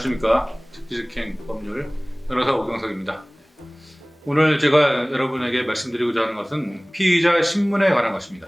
안녕하십니까 특기직행 법률 변호사 오경석입니다. 오늘 제가 여러분에게 말씀드리고자 하는 것은 피의자 신문에 관한 것입니다.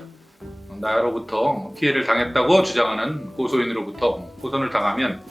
나로부터 피해를 당했다고 주장하는 고소인으로부터 고소를 당하면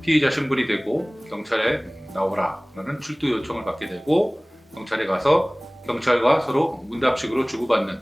피의자 신분이 되고 경찰에 나오라라는 출두 요청을 받게 되고 경찰에 가서 경찰과 서로 문답식으로 주고받는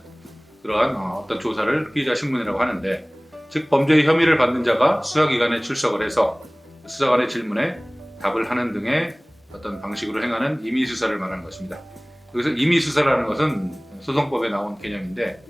그러한 어, 어떤 조사를 피의자 신문이라고 하는데 즉 범죄의 혐의를 받는 자가 수사기관에 출석을 해서 수사관의 질문에 답을 하는 등의 어떤 방식으로 행하는 임의 수사를 말하는 것입니다. 여기서 임의 수사라는 것은 소송법에 나온 개념인데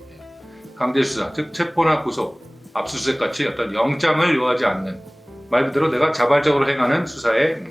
강제 수사, 즉 체포나 구속, 압수수색 같이 어떤 영장을 요하지 않는 말 그대로 내가 자발적으로 행하는 수사의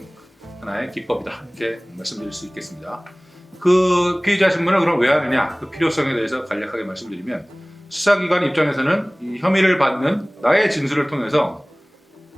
하나의 기법이다 이렇게 말씀드릴 수 있겠습니다. 그 피의자 신문을 그럼 왜 하느냐 그 필요성에 대해서 간략하게 말씀드리면 수사기관 입장에서는 이 혐의를 받는 나의 진술을 통해서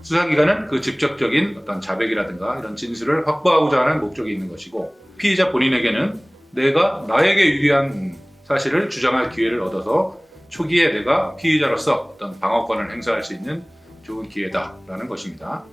수사기관은 그 직접적인 어떤 자백이라든가 이런 진술을 확보하고자 하는 목적이 있는 것이고 피의자 본인에게는 내가 나에게 유리한 사실을 주장할 기회를 얻어서 초기에 내가 피의자로서 어떤 방어권을 행사할 수 있는 좋은 기회다라는 것입니다.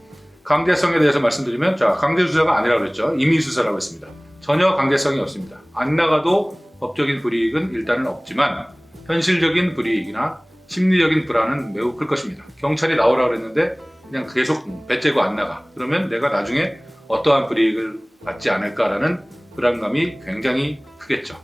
강제성에 대해서 말씀드리면 자 강제 수사가 아니라고 그랬죠. 임의 수사라고 했습니다. 전혀 강제성이 없습니다. 안 나가도 법적인 불이익은 일단은 없지만 현실적인 불이익이나 심리적인 불안은 매우 클 것입니다. 경찰이 나오라고 그랬는데 그냥 계속 배째고 안 나가. 그러면 내가 나중에 어떠한 불이익을 받지 않을까라는 불안감이 굉장히 크겠죠.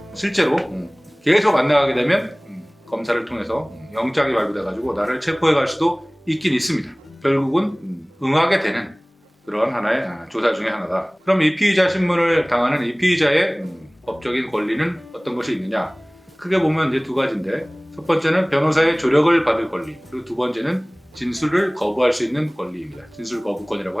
실제로 음, 계속 안 나가게 되면 음, 검사를 통해서 음, 영장이 발부돼 가지고 나를 체포해 갈 수도 있긴 있습니다. 결국은 음, 응하게 되는 그런 하나의 아, 조사 중에 하나다. 그럼 이 피의자 신문을 당하는 이 피의자의 음, 법적인 권리는 어떤 것이 있느냐? 크게 보면 이제 두 가지인데 첫 번째는 변호사의 조력을 받을 권리 그리고 두 번째는 진술을 거부할 수 있는 권리입니다. 진술 거부권이라고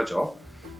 하죠.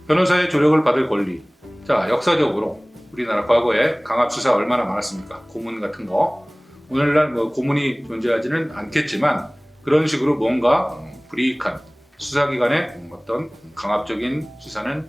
변호사의 조력을 받을 권리. 자 역사적으로 우리나라 과거에 강압 수사 얼마나 많았습니까? 고문 같은 거. 오늘날 뭐 고문이 존재하지는 않겠지만 그런 식으로 뭔가 음, 불이익한 수사기관의 음, 어떤 강압적인 수사는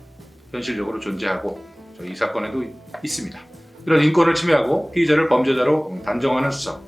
현실적으로 존재하고 저이 사건에도 있습니다. 이런 인권을 침해하고 피의자를 범죄자로 단정하는 수사,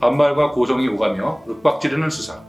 반발과 고성이 오가며 윽박지르는 수사,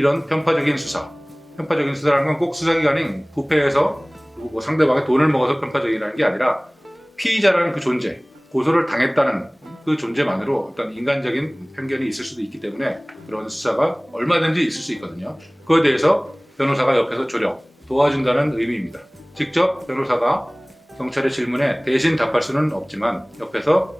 이런 편파적인 수사, 편파적인 수사라는 건 꼭 수사기관이 부패해서 뭐 상대방의 돈을 먹어서 편파적이라는 게 아니라 피의자라는 그 존재, 고소를 당했다는 그 존재만으로 어떤 인간적인 편견이 있을 수도 있기 때문에 그런 수사가 얼마든지 있을 수 있거든요. 그에 대해서 변호사가 옆에서 조력, 도와준다는 의미입니다. 직접 변호사가 경찰의 질문에 대신 답할 수는 없지만 옆에서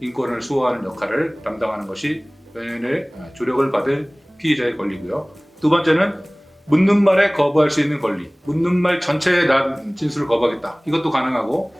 인권을 수호하는 역할을 담당하는 것이 변호인의 조력을 받을 피의자의 권리고요. 두 번째는 묻는 말에 거부할 수 있는 권리. 묻는 말 전체에 난 진술을 거부하겠다. 이것도 가능하고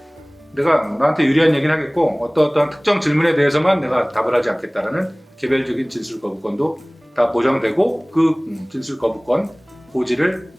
내가 나한테 유리한 얘기는 하겠고 어떠어떠한 특정 질문에 대해서만 내가 답을 하지 않겠다라는 개별적인 진술 거부권도 다 보장되고 그 음, 진술 거부권 고지를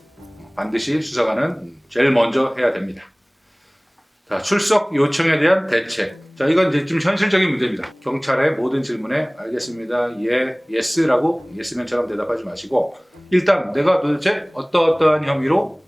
반드시 수사관은 제일 먼저 해야 됩니다. 자, 출석 요청에 대한 대책. 자, 이건 이제 좀 현실적인 문제입니다. 경찰의 모든 질문에 알겠습니다. 예, 예스라고 예스면처럼 대답하지 마시고 일단 내가 도대체 어떠어떠한 혐의로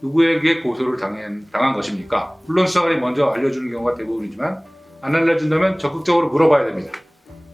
누구에게 고소를 당한, 당한 것입니까? 물론 수사관이 먼저 알려주는 경우가 대부분이지만 안 알려준다면 적극적으로 물어봐야 됩니다.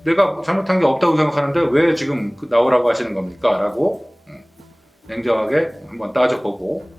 내가 잘못한 게 없다고 생각하는데 왜 지금 그 나오라고 하시는 겁니까? 라고 음, 냉정하게 한번 따져보고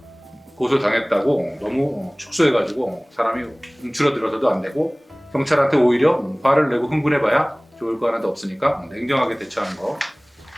고소 당했다고 너무 축소해가지고 사람이 움츠러들어서도 안 되고 경찰한테 오히려 화를 내고 흥분해봐야 좋을 거 하나도 없으니까 냉정하게 대처하는 거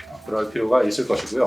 어, 그럴 필요가 있을 것이고요.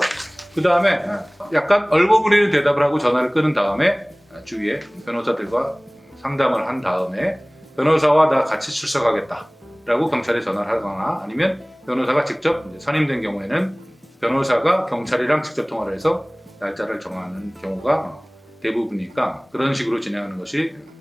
그 다음에 약간 얼버무리는 대답을 하고 전화를 끊은 다음에 주위에 변호사들과 상담을 한 다음에 변호사와 나 같이 출석하겠다라고 경찰에 전화를 하거나 아니면 변호사가 직접 선임된 경우에는 변호사가 경찰이랑 직접 통화를 해서 날짜를 정하는 경우가 대부분이니까 그런 식으로 진행하는 것이 어,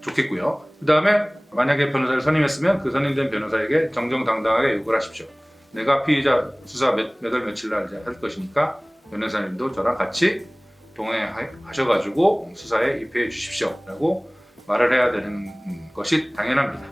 좋겠고요. 그 다음에 만약에 변호사를 선임했으면 그 선임된 변호사에게 정정당당하게 요구를 하십시오. 내가 피의자 수사 몇, 몇월 며칠 날 이제 할 것이니까 변호사님도 저랑 같이 동행하셔가지고 수사에 입회해 주십시오라고 말을 해야 되는 음, 것이 당연합니다.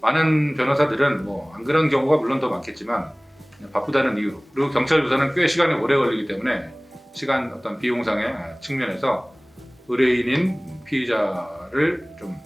많은 변호사들은 뭐 안 그런 경우가 물론 더 많겠지만 바쁘다는 이유 그리고 경찰 조사는 꽤 시간이 오래 걸리기 때문에 시간 어떤 비용상의 측면에서 의뢰인인 피의자 를 좀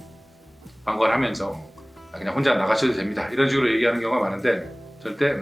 방관하면서 그냥 혼자 나가셔도 됩니다 이런 식으로 얘기하는 경우가 많은데 절대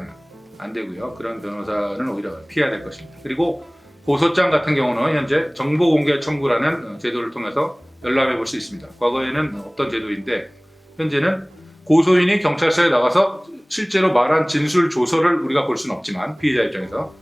안 되고요. 그런 변호사는 오히려 피해야 될 것입니다. 그리고 고소장 같은 경우는 현재 정보공개 청구라는 어, 제도를 통해서 열람해 볼 수 있습니다. 과거에는 없던 제도인데 현재는 고소인이 경찰서에 나가서 실제로 말한 진술 조서를 우리가 볼 수는 없지만 피해자 입장에서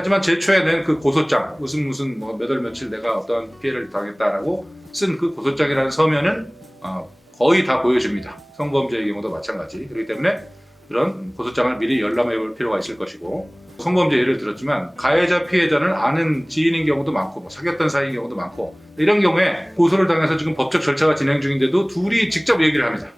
하지만 제초에 낸그 고소장 무슨 무슨 뭐 몇 월 며칠 내가 어떤 피해를 당했다라고 쓴 그 고소장이라는 서면은 어, 거의 다 보여줍니다. 성범죄의 경우도 마찬가지. 그렇기 때문에 그런 고소장을 미리 열람해 볼 필요가 있을 것이고 성범죄 예를 들었지만 가해자 피해자는 아는 지인인 경우도 많고 뭐 사귀었던 사이인 경우도 많고 이런 경우에 고소를 당해서 지금 법적 절차가 진행 중인데도 둘이 직접 얘기를 합니다.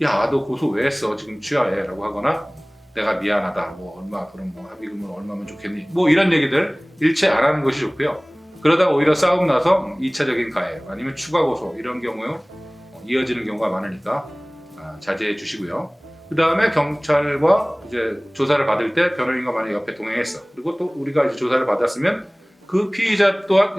야 너 고소 왜 했어 지금 취하해라고 하거나 내가 미안하다 뭐 얼마 그럼 뭐 합의금은 얼마면 좋겠니 뭐 이런 얘기들 일체 안 하는 것이 좋고요. 그러다 오히려 싸움 나서 2차적인 가해 아니면 추가 고소 이런 경우에 어, 이어지는 경우가 많으니까 아, 자제해 주시고요. 그 다음에 경찰과 이제 조사를 받을 때 변호인과 만약 옆에 동행했어. 그리고 또 우리가 이제 조사를 받았으면 그 피의자 또한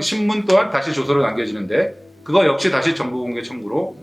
신문 또한 다시 조서로 남겨지는데 그거 역시 다시 정보공개 청구로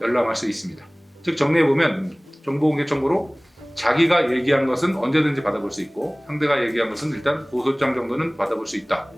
열람할 수 있습니다. 즉 정리해 보면 정보공개 청구로 자기가 얘기한 것은 언제든지 받아볼 수 있고 상대가 얘기한 것은 일단 고소장 정도는 받아볼 수 있다.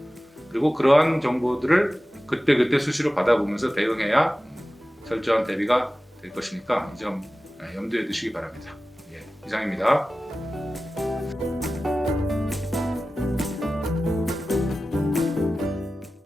그리고 그러한 정보들을 그때그때 수시로 받아보면서 대응해야 철저한 대비가 될 것이니까 이 점 염두에 두시기 바랍니다. 예, 이상입니다.